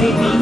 Sydney.